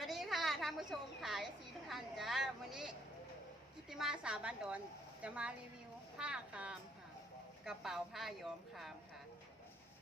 วัสดีค่ะท่านผู้ชมขายสีทุกท่านจ้าวันนี้กิติมาสาบ้านดอนจะมารีวิวผ้าคามค่ะ กระเป๋าผ้าย้อมคามค่ะ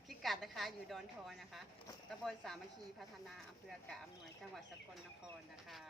พิกัดนะคะอยู่ดอนทอนนะคะตำบลสามัคคีพัฒนาอำเภอกะอำนวยจังหวัดสกลนครนะคะ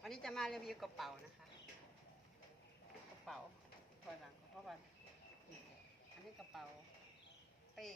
วันนี้จะมารีวิวกระเป๋านะคะ กระเป๋าถอยหลังเพราะว่าอันนี้กระเป๋าเป้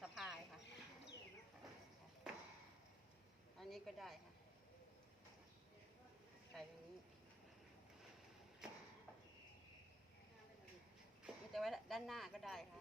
สะพายค่ะ ก็ได้ค่ะใส่ตรงนี้มันจะไว้ด้านหน้าก็ได้ค่ะ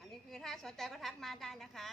อันนี้คือถ้าสนใจก็ทักมาได้นะคะ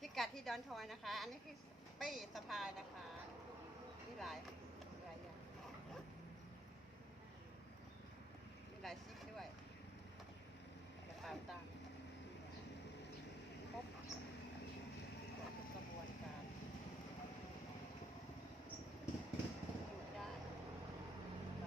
พิกัดที่ดอนทอยนะคะ อันนี้คือเป้สะพายนะคะนี่หลายหลายอย่างมีหลายซิปด้วยกระเป๋าตังค์รบ กระบวนการอยู่ได้ใบ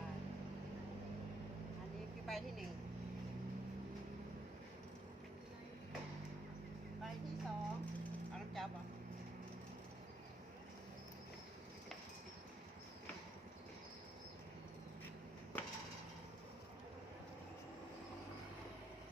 อันนี้คือใบที่หนึ่งใบที่สองเอาน้ำ จับอะ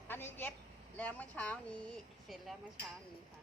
อันนี้เย็บแล้วเมื่อเช้านี้ เสร็จแล้วเมื่อเช้านี้ค่ะ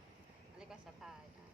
อันนี้ก็สะพายค่ะ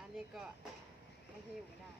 อันนี้ก็ไม่หิ้วก็ได้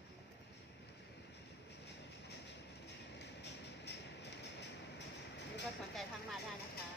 สนใจทั้งมาได้นะคะ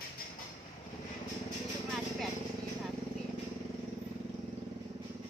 มีทุกมาที่แปดที่สี่ค่ะทุกเปลี่ยน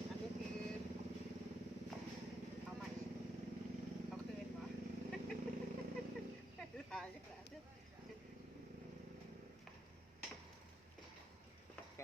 อันนี้คือ เอามาอีก เอาคืนวะหลายขนาดนี้โอเค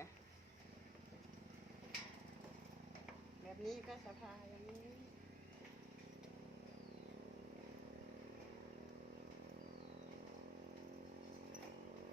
แบบนี้ก็สะพายอย่างนี้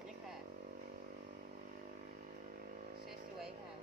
นี่ค่ะ สวยๆ ค่ะ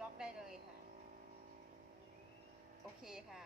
ล็อกได้เลยค่ะ โอเคค่ะ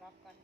ล็อกก่อน